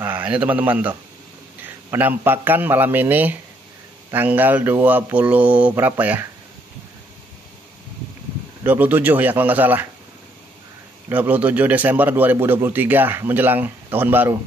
Nah, ini teman-teman tuh. Penampakan malam ini tanggal 20 berapa ya? 27 ya kalau nggak salah. 27 Desember 2023 menjelang tahun baru.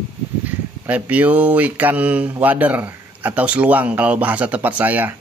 Review ikan wader atau seluang kalau bahasa tepat saya.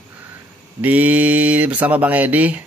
Di bersama Bang Edi,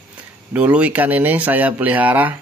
dulu ikan ini saya pelihara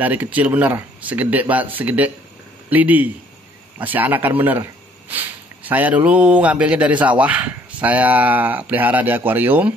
dari kecil bener, segede segede lidi. Masih anakan bener. Saya dulu ngambilnya dari sawah, saya pelihara di akuarium.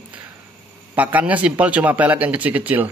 Pakannya simpel cuma pelet yang kecil-kecil.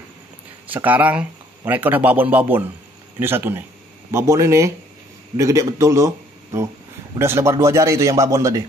Sekarang mereka udah babon-babon. Ini satu nih. Babon ini udah gede betul tuh. Tuh. Udah selebar dua jari itu yang babon tadi.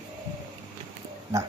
Nah,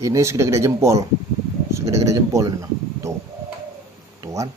ini segede-gede jempol. Segede-gede jempol ini. Tuh. Tuh kan.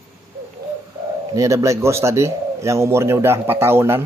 Ini ada black ghost tadi yang umurnya udah 4 tahunan.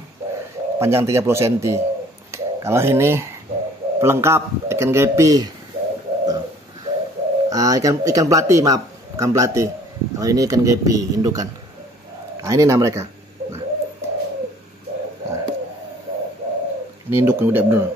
Panjang 30 cm. Kalau ini pelengkap ikan gepi. Uh, ikan ikan pelati maaf, ikan pelati. Kalau ini ikan gepi indukan. Nah, ini nah mereka. ini induk udah bener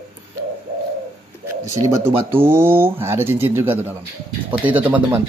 di sini batu-batu nah, ada cincin juga tuh dalam seperti itu teman-teman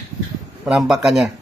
penampakannya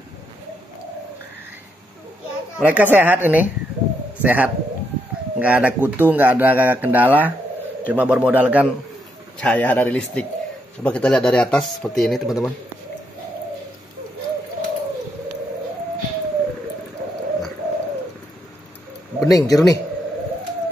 mereka sehat ini sehat nggak ada kutu nggak ada kendala cuma bermodalkan cahaya dari listrik coba kita lihat dari atas seperti ini teman-teman nah. bening jernih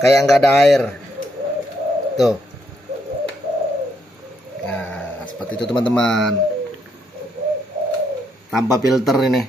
kayak nggak ada air Tuh. Nah, seperti itu teman-teman. Tanpa filter ini.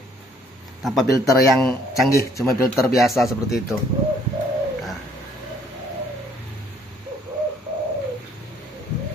Tanpa filter yang canggih, cuma filter biasa seperti itu.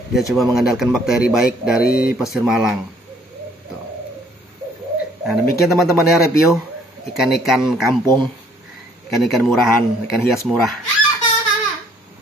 Dia coba mengandalkan bakteri baik dari pasir Malang. Nah, demikian teman-teman ya review ikan-ikan kampung, ikan-ikan murahan, ikan hias murah.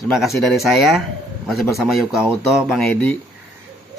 Terima kasih dari saya. Masih bersama Yoko Auto, Bang Edi.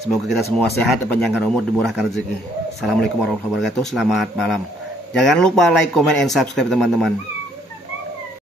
Semoga kita semua sehat, panjangkan umur, dimurahkan rezeki. Assalamualaikum warahmatullahi wabarakatuh. Selamat malam. Jangan lupa like, comment, and subscribe teman-teman.